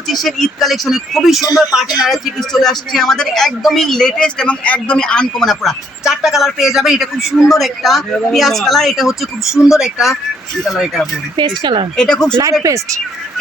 পঁচিশের ঈদ কালেকশনে খুবই সুন্দর পার্টি নারে থ্রি পিস চলে আসছে। আমাদের একদমই লেটেস্ট এবং একদমই আনকমন আপুরা। চারটা কালার পেয়ে যাবেন। এটা খুব সুন্দর একটা পেঁয়াজ কালার এটা হচ্ছে খুব সুন্দর একটা কালার এটা পেস্ট কালার এটা খুব লাইট পেস্ট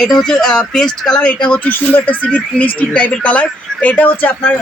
এটা হচ্ছে পেস্ট কালার এটা হচ্ছে সুন্দর একটা সিভিট মিষ্টি টাইপের কালার এটা হচ্ছে আপনার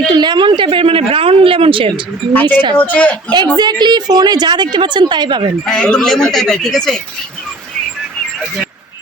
একটু লেমন টাইপের মানে ব্রাউন লেমন শেড মিক্সড এটা হচ্ছে এক্স্যাক্টলি ফোনে যা দেখতে পাচ্ছেন তাই পাবেন। হ্যাঁ, একদম লেমন টাইপের ঠিক আছে?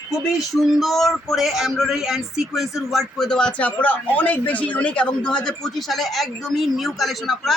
খুবই সুন্দর করে এমব্রয়ডারি অ্যান্ড সিকোয়েন্সের ওয়ার্ক করে দেওয়া আছে আপনারা। অনেক বেশি ইউনিক এবং দু হাজার পঁচিশ সালে একদমই নিউ কালেকশন আপনারা।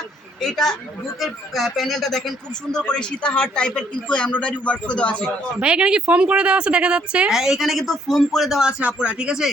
এটা বুকের প্যানেলটা দেখেন খুব সুন্দর করে সীতাহার টাইপের কিন্তু এমব্রয়ডারি ওয়ার্ক করে দেওয়া আছে। ভাই এখানে কি ফোম করে দেওয়া আছে দেখা যাচ্ছে? হ্যাঁ এখানে কিন্তু ফোম করে দেওয়া আছে আপুরা ঠিক আছে?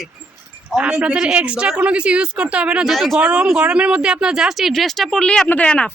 আপনাদের এক্সট্রা কোনো কিছু ইউজ করতে হবে না না, যেহেতু গরম গরমের মধ্যে আপনার জাস্ট এই ড্রেসটা পরলেই আপনাদের এনাফ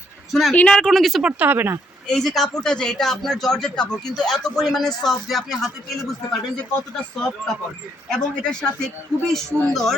ইনার কোনো কিছু পড়তে হবে না। এই যে কাপড়টা যে, এটা আপনার জর্জেট কাপড়, কিন্তু এত পরিমাণে সফট যে আপনি হাতে পেলে বুঝতে পারবেন যে কতটা সফট কাপড়। এবং এটার সাথে খুবই সুন্দর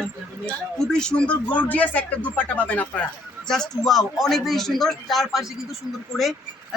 খুবই সুন্দর গর্জিয়াস একটা দুপাটা পাবেন আপনারা। জাস্ট ওয়াও অনেক বেশি সুন্দর, চারপাশে কিন্তু সুন্দর করে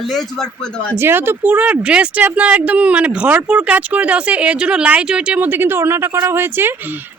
লেজ ওয়ার্ক করে দেওয়া যেহেতু পুরো ড্রেসটা আপনার একদম মানে ভরপুর কাজ করে দেওয়া আছে এর জন্য লাইট ওয়েটের মধ্যে কিন্তু ওড়নাটা করা হয়েছে।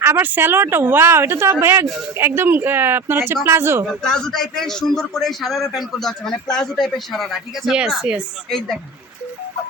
আবার স্যালোয়ারটা ওয়াও এটা তো ভাইয়া একদম আহ, আপনার হচ্ছে প্লাজো। প্লাজো টাইপের সুন্দর করে সারারা প্যান্ট করে দেওয়া আছে মানে প্লাজো টাইপের সারারা ঠিক আছে আপনারা? yes. এই দেখেন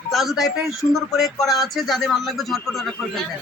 প্লাজো টাইপের সুন্দর করে করা আছে যাদের ভালো লাগবে ঝটপট অর্ডার করে ফেলবেন।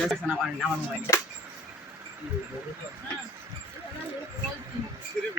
দেখেন আমার আমার মোবাইলে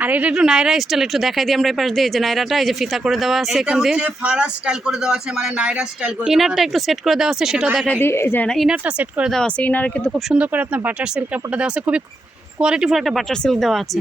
আর এটা একটু নাইরা স্টাইল একটু দেখাই দিই আমরা এই পাশ দিয়ে যে নাইরাটা এই যে ফিতা করে দেওয়া আছে এখান দিয়ে। ফারা স্টাইল করে দেওয়া আছে মানে নাইরা স্টাইল করে ইনারটা একটু সেট করে দেওয়া আছে সেটাও দেখাই দিই। এই যে না ইনারটা সেট করে দেওয়া আছে। ইনারে কিন্তু খুব সুন্দর করে আপনার বাটার সিল্ক কাপড়টা দেওয়া আছে। খুবই কোয়ালিটিফুল একটা বাটার সিল্ক দেওয়া আছে।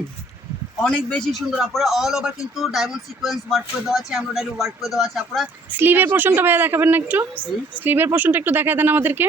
অনেক বেশি সুন্দর আপনারা অল ওভার কিন্তু ডায়মন্ড সিকোয়েন্স ওয়ার্ক করে দেওয়া আছে এমব্রয়ডারি ওয়ার্ক করে দেওয়া আছে আপনারা স্লিভের পোর্শনটা ভাইয়া দেখাবেন না একটু? স্লিভের পোর্শনটা একটু দেখাই দেন আমাদেরকে।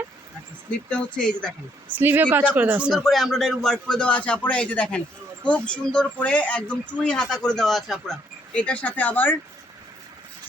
স্লিপটা হচ্ছে এই যে দেখেন। স্লিভেও কাজ করে দেওয়া আছে। সুন্দর করে এমব্রয়ডারি ওয়ার্ক করে দেওয়া আছে আপনারা এই যে দেখেন। খুব সুন্দর করে একদম চুড়ি হাতা করে দেওয়া আছে আপনারা এটার সাথে আবার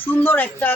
সুন্দর একটা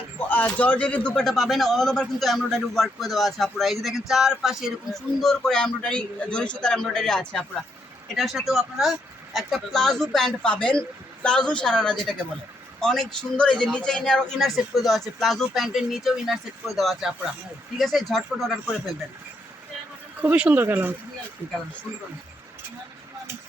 জর্জেটের দুপাটা পাবেন। অল ওভার কিন্তু এমব্রয়ডারি ওয়ার্ক করে দেওয়া আছে আপনারা এই যে দেখেন চারপাশে এরকম সুন্দর করে এমব্রয়ডারি জরি সুতার এমব্রয়ডারি আছে আপনারা এটার সাথেও আপনারা একটা প্লাজো প্যান্ট পাবেন। প্লাজো সারারা যেটাকে বলে। অনেক সুন্দর এই যে নিচে ইনার ইনার সেট করে দেওয়া আছে। প্লাজো প্যান্টের নিচেও ইনার সেট করে দেওয়া আছে আপনারা ঠিক আছে ঝটপট অর্ডার করে ফেলবেন। খুবই সুন্দর কালার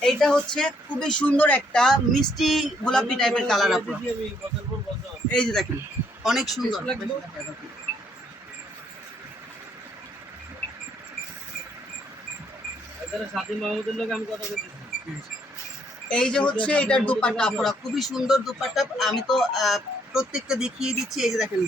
এইটা হচ্ছে খুবই সুন্দর একটা মিষ্টি গোলাপি টাইপের কালার আপনার এই যে দেখেন, অনেক সুন্দর। এই যে হচ্ছে এটার দুপাট্টা আপনারা খুবই সুন্দর দুপাট্টা। আমি তো প্রত্যেকটা দেখিয়ে দিচ্ছি। এই যে দেখেন,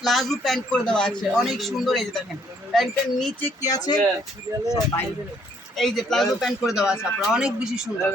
প্লাজো প্যান্ট করে দেওয়া আছে। অনেক সুন্দর। এই যে দেখেন, প্যান্টের নিচে কি আছে? এই যে প্লাজো প্যান্ট করে দেওয়া আছে আপনারা, অনেক বেশি সুন্দর।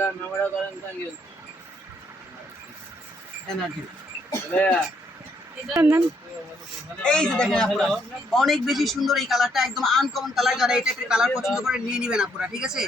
এনার্জি এই যে দেখেন আপনারা, অনেক বেশি সুন্দর এই কালারটা, একদম আনকমন কালার, যারা এই টাইপের কালার পছন্দ করে নিয়ে নেবেন আপনারা, ঠিক আছে?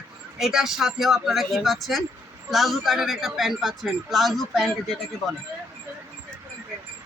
এটার সাথেও আপনারা কি পাচ্ছেন? প্লাজো কাটের একটা প্যান্ট পাচ্ছেন, প্লাজো প্যান্ট যেটাকে বলে।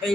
এই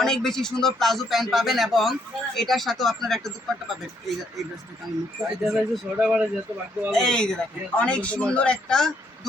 অনেক বেশি সুন্দর প্লাজো প্যান্ট পাবেন এবং এটার সাথেও আপনারা একটা দুপাট্টা পাবেন। এই দেখেন অনেক সুন্দর একটা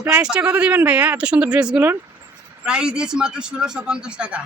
প্রাইসটা কত দিবেন ভাইয়া? এত সুন্দর ড্রেসগুলোর প্রাইস দিয়েছি মাত্র ষোলোশো পঞ্চাশ টাকা।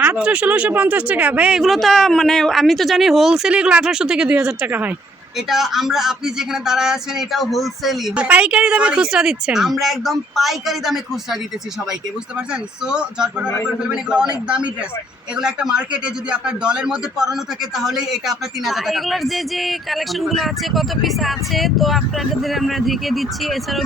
মাত্র ষোলোশো পঞ্চাশ টাকা। ভাই এগুলো তো মানে আমি তো জানি হোলসেল এগুলো আঠারোশো থেকে দুই হাজার টাকা হয়। এটা আমরা আপনি যেখানে দাঁড়ায় আছেন এটাও হোলসেলই পাইকারি দামে খুচরা দিচ্ছেন। আমরা একদম পাইকারি দামে খুচরা দিতেছি সবাইকে বুঝতে পারছেন? সো ঝটপট অর্ডার করে ফেলবেন এগুলো অনেক দামি ড্রেস এগুলো একটা মার্কেটে যদি আপনার ডলের মধ্যে পরানো থাকে তাহলে এটা আপনার তিন হাজার টাকা এগুলোর যে যে কালেকশনগুলো আছে কত পিস আছে তো আপনাদের আমরা দেখে দিচ্ছি। এছাড়াও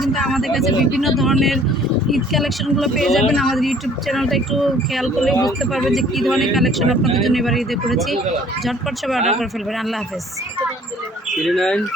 কিন্তু আমাদের কাছে বিভিন্ন ধরনের ঈদ কালেকশনগুলো পেয়ে যাবেন। আমাদের ইউটিউব চ্যানেলটা একটু খেয়াল করলে বুঝতে পারবেন যে কী ধরনের কালেকশন আপনাদের জন্য এবার ঈদে করেছি। ঝটপট সবাই অর্ডার করে ফেলবেন। আল্লাহ হাফেজ। Peter Nine.